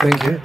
Thank you.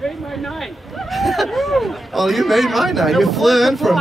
Made my night. Oh, you made my night. You flew in from.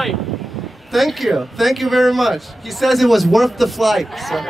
Thank you. Thank you very much. He says it was worth the flight. So.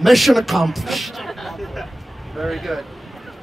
Mission accomplished. Very good.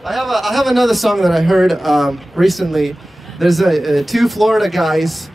I have a, I have another song that I heard um, recently. There's a, uh, two Florida guys.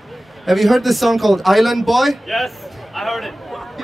Have you heard this song called Island Boy? Yes, I heard it.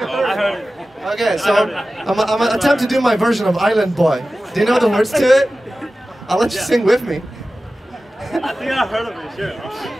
I heard it. Okay, so I'm, I'm gonna attempt to do my version of Island Boy. Do you know the words to it? I'll let you sing with me. I think I heard of it, sure.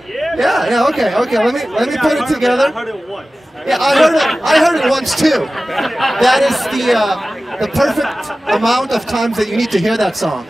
Yeah. Yeah, yeah, okay, okay. Let me let me put it together. I heard it once. Yeah, I heard it. I heard it once too. That is the uh, the perfect amount of times that you need to hear that song.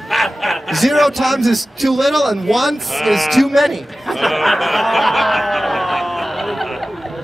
Zero times is too little, and once is too many.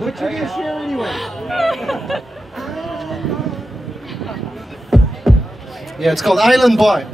But you're gonna share anyway. Yeah, it's called Island Boy.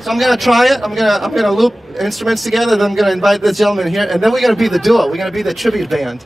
So I'm gonna try it. I'm gonna I'm gonna loop instruments together. Then I'm gonna invite this gentleman here, and then we're gonna be the duo. We're gonna be the tribute band.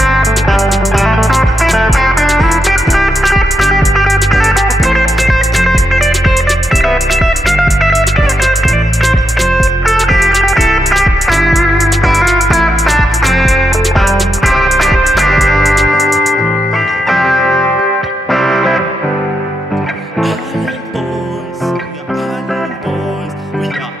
with you.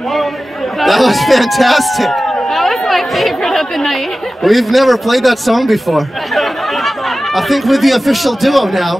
That was fantastic. That was my favorite of the night. We've never played that song before. I think we're the official duo now.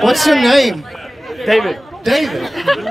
What's your name? David. David.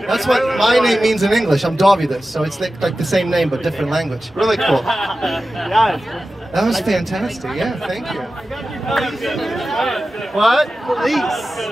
That's what my name means in English. I'm Dovydas, so it's like, like the same name but different language. Really cool. Yes. That was fantastic. Yeah, thank you. What? Police.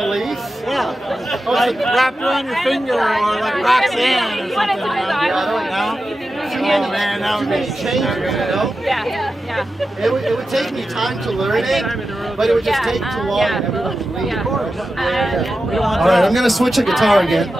Police? Yeah. Oh, like wrapped around your finger or like Roxanne or You wanted to something do the like that. island No? Oh man, that would be Changes, you know? Yeah, yeah. It would, it would take me time to learn it, but it would just take too long and everyone would leave. Um, All right, I'm gonna switch a guitar again.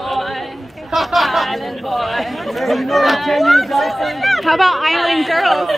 Island boy. How about Island Girls?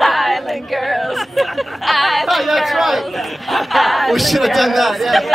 Island Girls. Island Girls. Island Oh, that's right. We should have done that. Yeah.